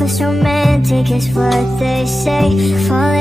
Hopeless romantic is what they say. Falling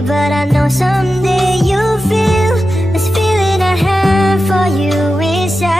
but I know someday you'll feel this feeling I have for you inside.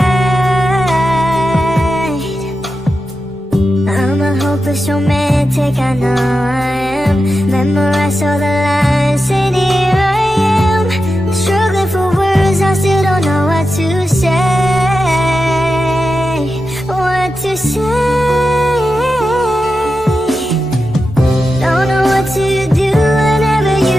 I'm a hopeless romantic, I know I am. Memorize all the